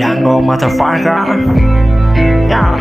Young no motherfucker Yeah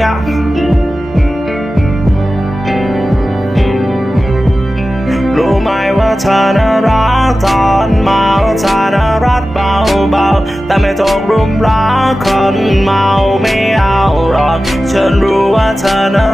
Yeah รู้ไหมว่าเธอน่ารักตอนเมาเธอน่ารักเบาเบาแต่ไม่ตกรุมรักคนเมาไม่เอาหรอกฉันรู้ว่าเธอน่าร้า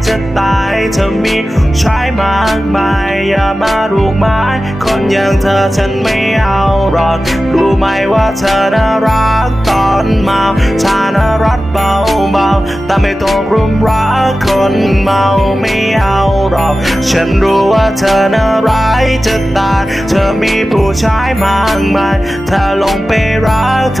จะตายเธอมีชายมากมายอย่ามาลูกไม้คนอย่างเธอฉันไม่เอาหรอกรู้ไหมว่าเธอน่ารักตอนเมาเธอน่ารักเบาเบาๆแต่ไม่ตกรุมรักคนเมาไม่เอาหรอกฉันรู้ว่าเธอน่าร้ายจะตายเธอมีผู้ชายมากมายถ้าลงไปรักเธ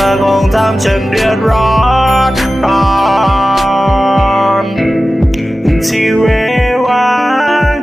อคงทำฉันเดือดร้อนร้อน ที่เววาง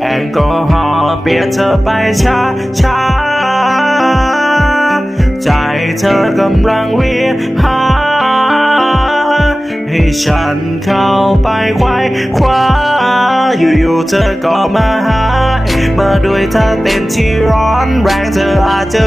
แอลกอฮอล์เปลี่ยนเธอไปช้าช้าใจเธอกำลังเวียนหา ให้ฉันเข้าไปควายคว้า อยู่ๆเธอก็มาหา มาด้วยท่าเต้นที่ร้อนแรงเธออาจจะ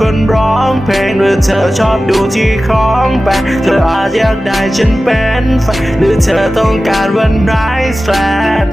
คนร้องเพลงหรือเธอชอบดูที่ของแปลกเธออาจอยากได้ฉันเป็นแฟนหรือเธอต้องการวันไ i แ e น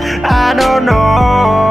I don't know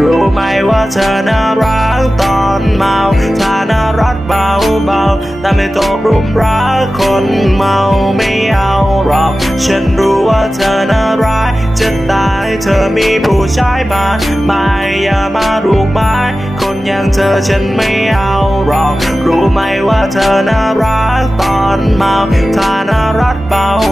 รู้ไหมว่าเธอน่ารักต่อ นเมาถ้าน่ารักเบาเบาแต่ไม่ตกรุมรักคนเมาไม่เอาหรอก ฉันรู้ว่าเธอน่าร้าย จะตายเธอมีผู้ชายมาไม่อย่ามาลูกไม้คนอย่างเธอฉันไม่เอาหรอก รู้ไหมว่าเธอน่ารักตอนเมาถ้าน่ารักเบา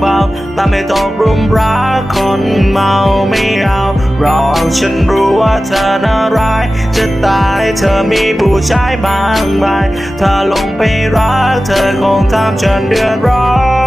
เบาแต่ไม่ตกรุมรักคนเมาไม่เอา หรอกฉันรู้ว่าเธอน่าร้าย จะตายเธอมีผู้ชายมากมาย ถ้าลงไปรักเธอคงทำฉันเดือดร้อน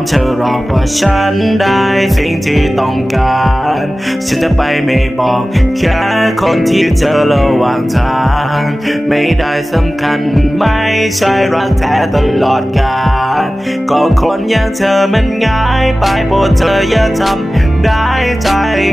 ม่ยอมเธอหรอกว่าฉันได้สิ่งที่ต้องการ ฉันจะไปไม่บอกแค่คนที่เจอระหว่างทาง ไม่ได้สำคัญไม่ใช่รักแท้ตลอดกาลก็คนอย่างเธอมันง่ายไปโปรดเธออย่าทำได้ใจ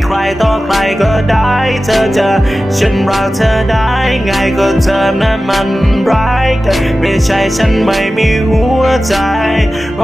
ใครต่อใครก็ได้ เธอจะฉันรักเธอได้ไงก็เธอนั้นมันร้ายเกันไม่ใช่ฉันไม่มีหัวใจโ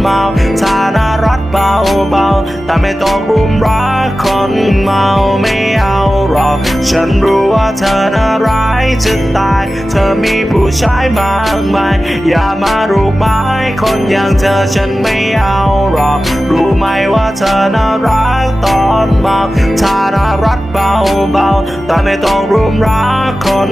เมาเธอน่ารักเบาเบาแต่ไม่ต้องรุมรักคนเมาไม่เอาหรอก ฉันรู้ว่าเธอน่าร้ายจะตาย เธอมีผู้ชายมากมาย อย่ามารูปไม้คนอย่างเธอฉันไม่เอาหรอก รู้ไหมว่าเธอน่ารักตอนเมาเธอน่ารักเบาเบาๆแต่ไม่ต้องรุมรักคน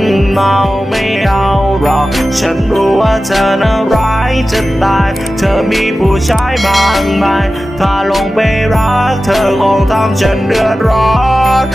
เมาไม่เอาหรอก ฉันรู้ว่าเธอน่าร้ายจะตาย เธอมีผู้ชายมากมาย ถ้าลงไปรักเธอคงทำฉันเดือดร้อน